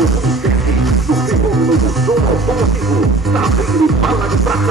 Tá Brasil, bala de prata.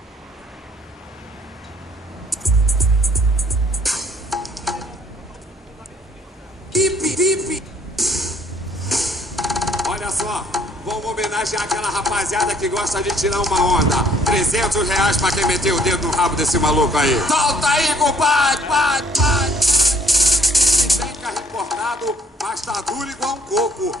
Homenagem àquela rapaziada que gosta de tirar uma onda. 300 reais pra quem meteu o dedo no rabo desse maluco aí. Solta aí, compadre! Pai, pai. Fica reportado, mas tá duro igual um coco.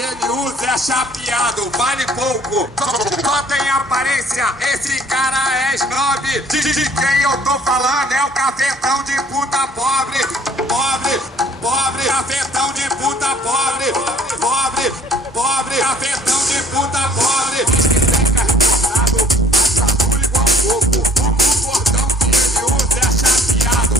Ele usa é chapeado, vale pouco. Só, só tem aparência, esse cara é snob. De, de quem eu tô falando é o cafetão de puta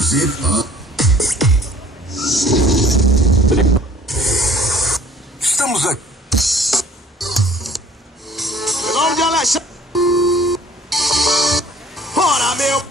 Inclusive. Ah. Estamos aqui. Em nome de Alexandre. Ora, meu.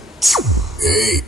Ei.